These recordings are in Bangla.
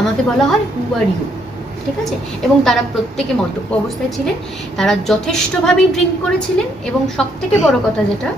আমাকে বলা হয় হু আর ইউ ঠিক আছে? এবং তারা প্রত্যেকে মদ্যপ অবস্থায় ছিলেন তারা যথেষ্টভাবেই ড্রিঙ্ক করেছিলেন এবং সব থেকে বড় কথা যেটা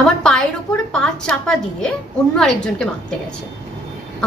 আমার পায়ের ওপরে পা চাপা দিয়ে অন্য আরেকজনকে মারতে গেছে।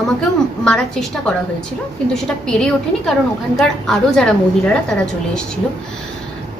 আমাকেও মারার চেষ্টা করা হয়েছিল কিন্তু সেটা পেরে ওঠেনি কারণ ওখানকার আরও যারা মহিলারা তারা চলে এসেছিল।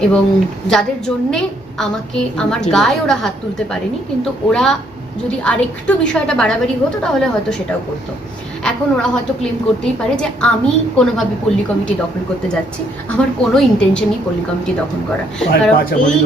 এবং যাদের জন্যে আমাকে আমার গায়ে ওরা হাত তুলতে পারেনি কিন্তু ওরা যদি আরেকটু বিষয়টা বাড়াবাড়ি হতো তাহলে হয়তো সেটাও করতো। এখন ওরা হয়তো ক্লেম করতেই পারে যে আমি কোনোভাবে পল্লী কমিটি দখল করতে যাচ্ছি। আমার কোনো ইন্টেনশন নেই পল্লী কমিটি দখল করা পাঁচ কারণ এই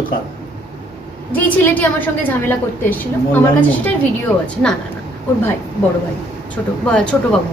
যেই ছেলেটি আমার সঙ্গে ঝামেলা করতে এসেছিল আমার কাছে। সেটার ভিডিও আছে। না না না ওর ভাই বড় ভাই ছোট ছোট বাবু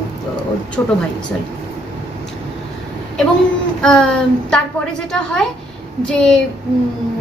ওর ছোট ভাই সরি এবং তারপরে যেটা হয় যে উম,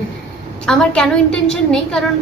আমার কেন ইন্টেনশন নেই? কারণ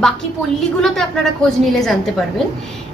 বাকি পল্লীগুলোতে আপনারা খোঁজ নিলে জানতে পারবেন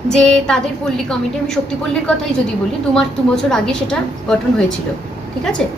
যে তাদের পল্লী কমিটি, আমি শক্তিপল্লীর কথাই যদি বলি, দু মাস, দু বছর আগে সেটা গঠন হয়েছিল, ঠিক আছে?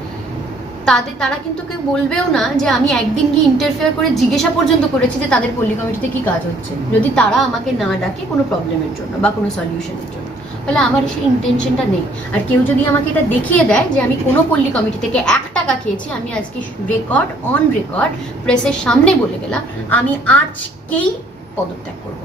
তাদের, তারা কিন্তু কেউ বলবেও না যে আমি একদিন গিয়ে ইন্টারফেয়ার করে জিজ্ঞাসা পর্যন্ত করেছি যে তাদের পল্লী কমিটিতে কি কাজ হচ্ছে। যদি তারা আমাকে না ডাকে কোনো প্রবলেমের জন্য বা কোনো সলিউশনের জন্য। তাহলে আমার সেই ইন্টেনশনটা নেই। আর কেউ যদি আমাকে এটা দেখিয়ে দেয় যে আমি কোনো পল্লী কমিটি থেকে এক টাকা খেয়েছি আমি আজকে রেকর্ড অন রেকর্ড প্রেসের সামনে বলে গেলাম আমি আজকেই পদত্যাগ করব।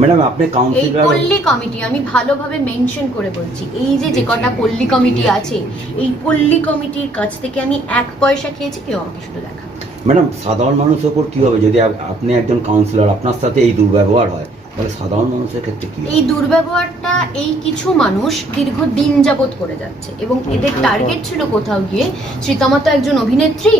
ম্যাডাম আপনি এই পল্লী কমিটি আমি ভালোভাবে মেনশন করে বলছি। এই যে যে কটা পল্লী কমিটি আছে এই পল্লী কমিটির কাছ থেকে আমি এক পয়সা খেয়েছি কেউ আমাকে শুধু দেখা ম্যাডাম সাধারণ মানুষের ওপর কি হবে? যদি আপনি একজন কাউন্সিলর আপনার সাথে এই দুর্ব্যবহার হয় তাহলে সাধারণ মানুষের ক্ষেত্রে কি এই দুর্ব্যবহারটা এই কিছু মানুষ দীর্ঘ দিন যাবৎ করে যাচ্ছে এবং এদের টার্গেট ছিল কোথাও গিয়ে শ্রীতমা তো একজন অভিনেত্রী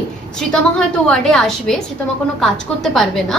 শ্রীতমা হয়তো ওয়ার্ডে আসবে শ্রীতমা কোনো কাজ করতে পারবে না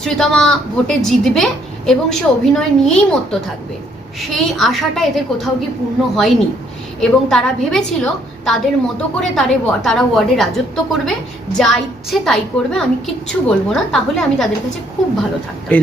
শ্রীতমা ভোটে জিতবে এবং সে অভিনয় নিয়েই মত্ত থাকবে। সেই আশাটা এদের কোথাও গিয়ে পূর্ণ হয়নি। এবং তারা ভেবেছিল তাদের মতো করে তারে তারা ওয়ার্ডে রাজত্ব করবে যা ইচ্ছে তাই করবে আমি কিচ্ছু বলব না তাহলে আমি তাদের কাছে খুব ভালো থাকতাম।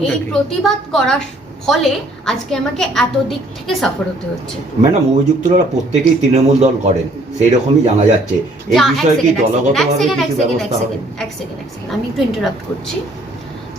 এই? প্রতিবাদ করার ফলে আজকে আমাকে এত দিক থেকে সাফার হতে হচ্ছে। ম্যাডাম অভিযুক্তরা প্রত্যেকেই তৃণমূল দল করেন সেই রকমই জানা যাচ্ছে। এই এক বিষয়ে কি এক second, এক দলগতভাবে এক কিছু এক ব্যবস্থা হবে? এক second, এক second। আমি একটু ইন্টারাপ্ট করছি।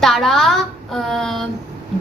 তারা আহ,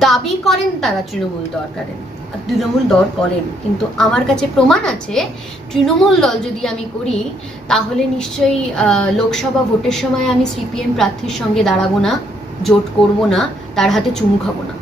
দাবি করেন তারা তৃণমূল দল করেন। তৃণমূল দল করেন, কিন্তু আমার কাছে প্রমাণ আছে, তৃণমূল দল যদি আমি করি, তাহলে নিশ্চয়ই লোকসভা ভোটের সময় আমি সিপিএম প্রার্থীর সঙ্গে দাঁড়াবো না, জোট করব না, তার হাতে চুমু খাব না।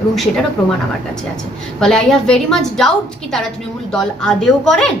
এবং সেটারও প্রমাণ আমার কাছে আছে। ফলে I have very much doubt কি তারা তৃণমূল দল আদেও করেন,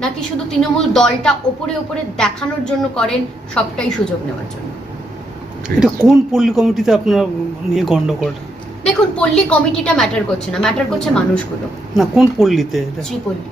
নাকি শুধু তৃণমূল দলটা ওপরে ওপরে দেখানোর জন্য করেন, সবটাই সুযোগ নেওয়ার জন্য। এটা কোন পল্লী কমিটিতে আপনার নিয়ে গন্ডগোল? দেখুন পল্লী কমিটিটা ম্যাটার করছে না ম্যাটার করছে মানুষগুলো। না কোন পল্লীতে? এটা শ্রীপল্লী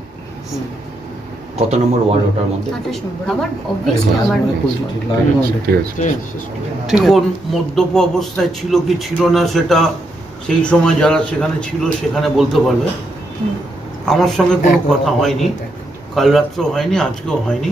কত নম্বর ওয়ার্ড ওটার মধ্যে? আঠাশ নম্বর আমার অবভিয়াসলি আমার ঠিক আছে এখন মদ্যপ অবস্থায় ছিল কি ছিল না সেটা সেই সময় যারা সেখানে ছিল সেখানে বলতে পারবে। আমার সঙ্গে কোনো কথা হয়নি। কাল রাত্রেও হয়নি আজকেও হয়নি।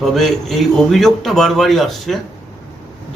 তবে এই অভিযোগটা বারবারই আসছে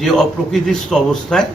যে অপ্রকৃতিস্থ অবস্থায়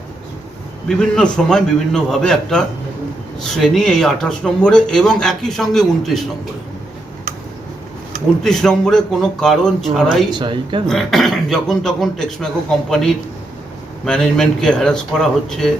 বিভিন্ন সময় বিভিন্নভাবে একটা শ্রেণি এই আঠাশ নম্বরে এবং একই সঙ্গে উনত্রিশ নম্বরে। উনত্রিশ নম্বরে কোনো কারণ ছাড়াই যখন তখন টেক্সম্যাকো কোম্পানির ম্যানেজমেন্টকে হ্যারাস করা হচ্ছে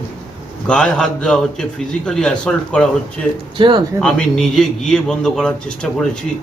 গায়ে হাত দেওয়া হচ্ছে ফিজিক্যালি অ্যাসল্ট করা হচ্ছে আমি নিজে গিয়ে বন্ধ করার চেষ্টা করেছি।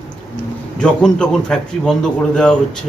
যখন তখন ফ্যাক্টরি বন্ধ করে দেওয়া হচ্ছে।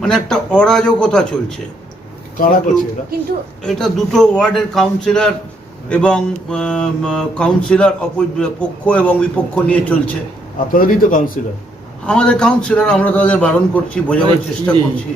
মানে একটা অরাজকতা চলছে। কারা করছে এটা? কিন্তু এটা দুটো ওয়ার্ডের কাউন্সিলর এবং কাউন্সিলর পক্ষ এবং বিপক্ষ নিয়ে চলছে। আপনাদেরই তো কাউন্সিলর আমাদের কাউন্সিলর আমরা তাদের বারণ করছি বোঝাবার চেষ্টা করছি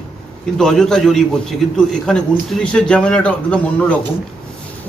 কিন্তু অযথা জড়িয়ে পড়ছে। কিন্তু এখানে উনত্রিশের ঝামেলাটা একদম অন্যরকম।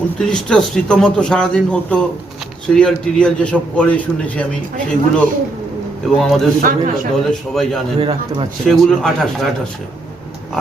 উনত্রিশটা স্মৃতমতো সারাদিন হতো সিরিয়াল টিরিয়াল যেসব করে শুনেছি আমি সেগুলো এবং আমাদের দলের সবাই জানে সেগুলো আঠাশে আঠাশে।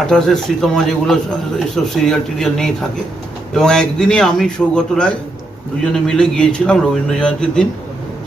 আঠাশে স্মৃতমা যেগুলো এসব সিরিয়াল টিরিয়াল নিয়েই থাকে। এবং একদিনই আমি সৌগত রায় দুজনে মিলে গিয়েছিলাম রবীন্দ্র জয়ন্তীর দিন।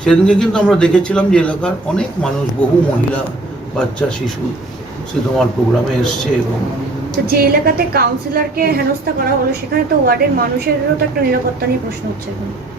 সেদিনকে কিন্তু আমরা দেখেছিলাম যে এলাকার অনেক মানুষ বহু মহিলা বাচ্চা শিশু শ্রীতমার প্রোগ্রামে এসছে এবং তো যে এলাকাতে কাউন্সিলরকে হেনস্থা করা হলো সেখানে তো ওয়ার্ডের মানুষেরও তো একটা নিরাপত্তা নিয়ে প্রশ্ন হচ্ছে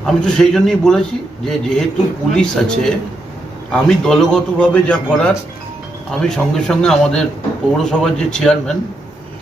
আমি তো সেই জন্যই বলেছি যে যেহেতু পুলিশ আছে আমি দলগতভাবে যা করার আমি সঙ্গে সঙ্গে আমাদের পৌরসভার যে চেয়ারম্যান,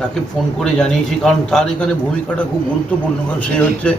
তাকে ফোন করে জানিয়েছি, কারণ তার এখানে ভূমিকাটা খুব গুরুত্বপূর্ণ, কারণ সে হচ্ছে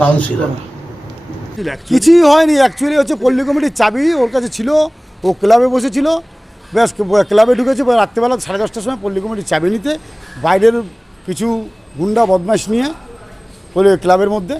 কাউন্সিলর। কিছুই হয়নি অ্যাকচুয়ালি হচ্ছে পল্লী কমিটির চাবি ওর কাছে ছিল, ও ক্লাবে বসেছিল, ব্যাস, ক্লাবে ঢুকেছে রাত্রেবেলা সাড়ে দশটার সময় পল্লী কমিটির চাবি নিতে, বাইরের কিছু গুন্ডা বদমাশ নিয়ে ওই ক্লাবের মধ্যে,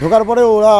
ঢোকার পরে ওরা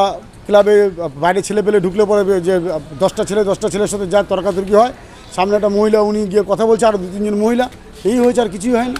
ক্লাবে বাইরে ছেলে পেলে ঢুকলে পরে যে দশটা ছেলে, দশটা ছেলের সাথে যা তর্কাতর্কি হয় সামনে একটা মহিলা উনি গিয়ে কথা বলছে আর দু তিনজন মহিলা। এই হয়েছে আর কিছুই হয়নি।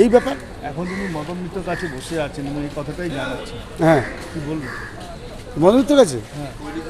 এই ব্যাপার। এখন তিনি মদমিত্র কাছে বসে আছেন এই কথাটাই জানাচ্ছেন। হ্যাঁ। কি বলবেন? মদন মিত্রের কাছে?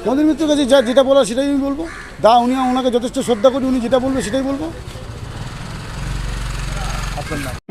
মদন মিত্রের কাছে যা যেটা বলার সেটাই আমি বলব। দা উনি ওনাকে যথেষ্ট শ্রদ্ধা করি উনি যেটা বলবে সেটাই বলব।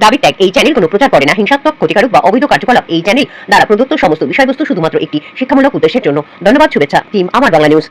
দাবি ত্যাগ এই চ্যানেল কোনো প্রচার করে না। হিংসাত্মক ক্ষতিকারক বা অবৈধ কার্যকলাপ এই চ্যানেল দ্বারা প্রদত্ত সমস্ত বিষয়বস্তু শুধুমাত্র একটি শিক্ষামূলক উদ্দেশ্যের জন্য। ধন্যবাদ শুভেচ্ছা। টিম আমার বাংলা নিউজ